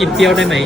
กินเปรี้ยวได้ไหม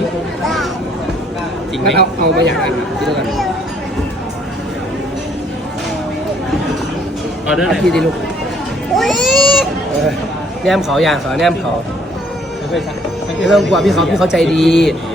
ได้จริงไหมงั้นเอาเอามาอย่างอันที่เดียวกันออเดอร์ไหนอาทีดีลูกอุ้ยเออแนมเขาอย่างเขาแนมเขาไม่เคยสั่งไม่ต้องกลัวพี่เขาพี่เขาใจดี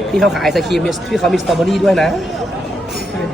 พี่เขาขายไอศครีมมีพี่เขามีสตรอเบอรี่ด้วยนะ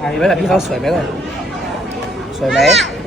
เห็นไหมล่ะพี่เขาสวยไหมล่ะสวยไหม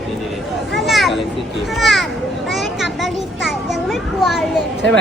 นี่นี่นี่ขนาดอะไรคือกินขนาดไปกับนาริตะยังไม่กลัวเลย ใช่ไหม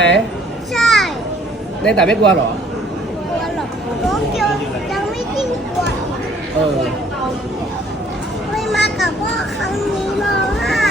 ใช่ ในแต่ไม่กลัวเหรอกลัวหรอก น้องเกียวยังไม่ยิ่งกลัวอีกเออ ไม่มากับพ่อครั้งนี้ร้องไห้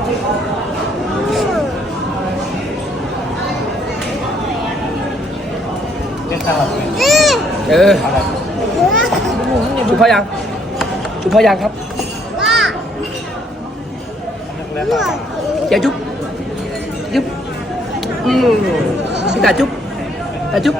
อืมเรียกสลับเอออะไรเนื้อชุบพ่อยังชุบพ่อยังครับว่าแรกเนื้ออย่าจุ๊บจุ๊บอืมพี่ตาจุ๊บ ตาจุ๊บ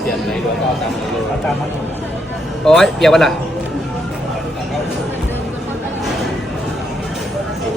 เสียบเลยด้วยก็ตามเลยเอาตามโอ้ยเปียกวันละ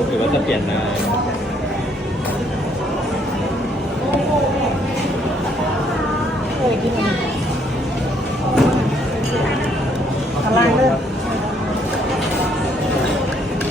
หรือว่าจะเปลี่ยนได้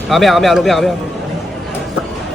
เอาไม่เอาเอาไม่เอาลูกไม่เอาไม่เอา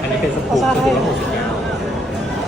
อันนี้เป็นสกู๊ปสกู๊ปละหกสิบเก้า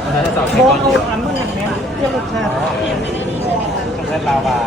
อันนั้นจะสอบให้โบก่อนเอาอันเมื่อไหร่เนี่ยเพื่อรสชาติทำให้ลาวา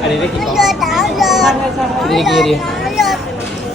อันนี้ได้กี่กล่องเรือดาวเรือใช่ใช่ใช่ดีดีดีเรือ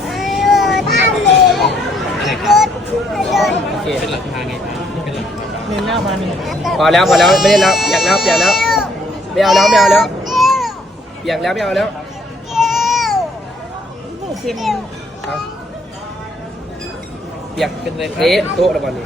เรือบ้านเลยอันไหนโอเคเป็นหลักฐานไงครับเป็นหลักฐานเรียนหน้ามานี่พอแล้วพอแล้วไม่เล่นแล้วอยากแล้วอยากแล้วไม่เอาแล้วไม่เอาแล้วอยากแล้วไม่เอาแล้วเป็นเอาอยากเป็นเลยเอ๊ะโต๊ะระบอลนี่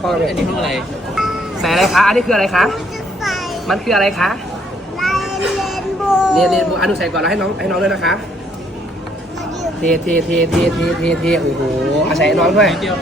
พ่อเลยอันนี้ห้องอะไรใส่อะไรคะ อันนี้คืออะไรคะ มันคืออะไรคะเรียนเรียนอนุใส่ก่อนแล้วให้น้องให้น้องด้วยนะคะ เทเทเทเทเทเทเทโอ้โหอาศัยน้องด้วยนิดเดียว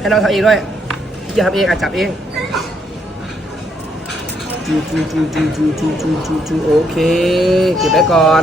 ให้น้องทำเองด้วยพี่จะทำเองอะจับเองจูจูจูจูจูจูจูจูจูโอเค เก็บไว้ก่อน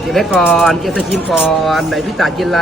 เก็บไว้ก่อน เก็บสกิมก่อน ไหนพี่ตากินอะไร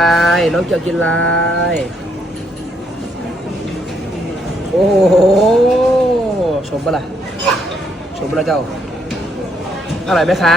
น้องเกียวกินอะไร โอ้โหชมปะล่ะชมปะล่ะเจ้าอร่อยไหมคะ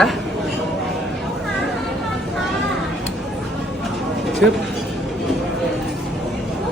ชึบ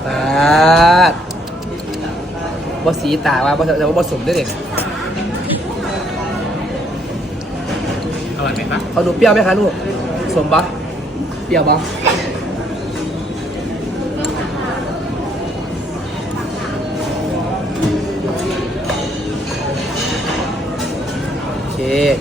ตาดบอสีตาว่าบอแต่ว่าบอสมด้วยเด็กอร่อยไหมครับเอาดูเปรี้ยวไหมคะลูกสมปะเปรี้ยวปะ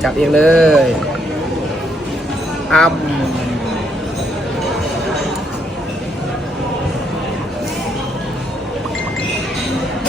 จับเองเลยอ้ำ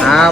อ้ำ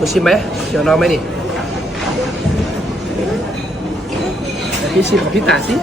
มาชิมไหมเดี๋ยวน้องไหมนี่พี่ชิมของพี่ตาสิ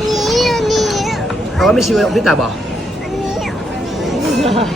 นี่อันนี้ เอาว่าไม่ชิมของพี่ตาบอกอันนี้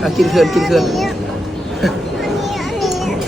อะกินเคืนกินเคืน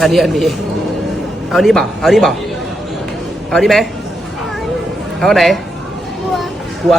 อันนี้ อันนี้ อันนี้อันนี้ เอานี่บอกเอานี่บอกเอานี่ไหมเอาไหนบัวกลัว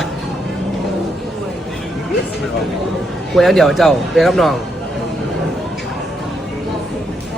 กลัวอย่างเดียวเจ้าเรียกรับน้อง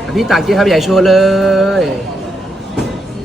อะพี่ตากินทำใหญ่โชว์เลย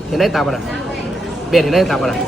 เห็นได้ตามมันอะเบียดเห็นได้ตามมันอะ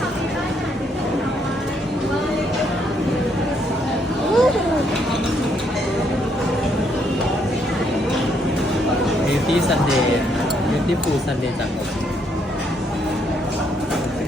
ตี้ซันเดย์บิวตี้ฟูลซันเดย์จากผม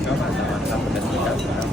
ก็มาสามารถทำเป็นสีดำครับ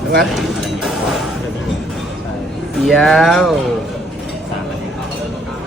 เห็นไหมเดี๋ยวสามอันนี้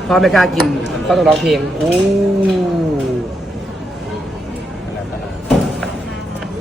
พ่อไม่กล้ากินพ่อต้องร้องเพลงอู้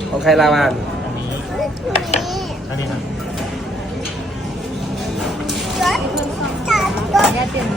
ของใครลาวานอันนี้ครับรถจัดรถจุน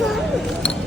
อ่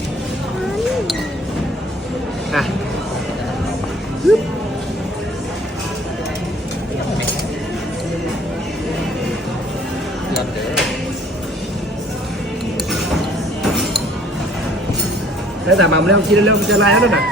แล้วแต่มาเร็วกินเร็วๆจะลายแล้วน่ะ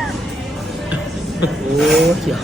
โอ้เขียว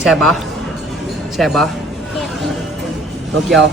แช่บปะแช่บปะเก็บโตเกียว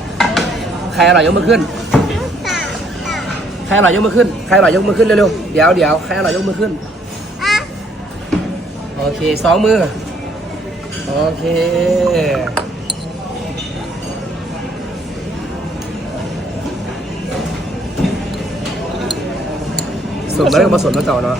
ใครอร่อยยกมือขึ้นตาตาใครอร่อยยกมือขึ้นใครอร่อยยกมือขึ้นเร็วๆเดี๋ยวเดี๋ยวใครอร่อยยกมือขึ้นอะโอเคสองมือโอเค สมแล้วก็มาสนมาเจ้าเนาะ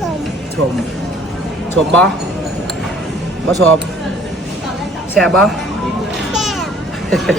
ชม ชมชมปะมาชมแซ่บปะแก้ม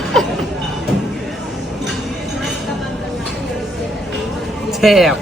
แซ่บ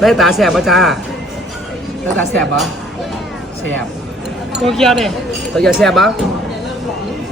ได้ตาแซ่บปะจ้าได้ตาแซ่บปะแซ่บโตเกียวเนี่ยตัวใหญ่แซ่บปะ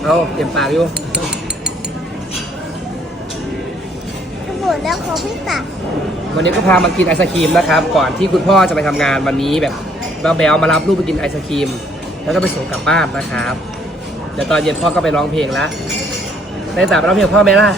เอาเต็มปากอยู่ หม ดแล้วของพี่ตาวันนี้ก็พามากินไอศครีมนะครับ ก่อนที่คุณพ่อจะไปทำงานวันนี้แบบแบลมารับลูกไปกินไอศครีม แล้วก็ไปส่งกลับบ้านนะครับเดี๋ยวตอนเย็นพ่อก็ไปร้องเพลงแล้วได้ตาไปร้องเพลงพ่อไหมล่ะ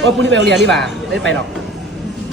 โอ้พรุ่งนี้ไปโรงเรียนดีกว่าไม่ไปหรอก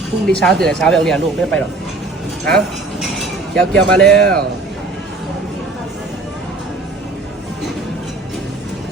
พรุ่งนี้เช้าตื่นแต่เช้าไปโรงเรียนลูกไม่ไปหรอกเอาเกียวเกียวมาเร็ว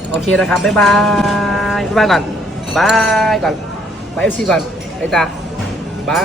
โอเคนะครับบ๊ายบายบ๊ายบายก่อนบายก่อน ไปเอฟซีก่อนไอตาบา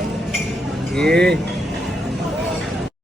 ยเย้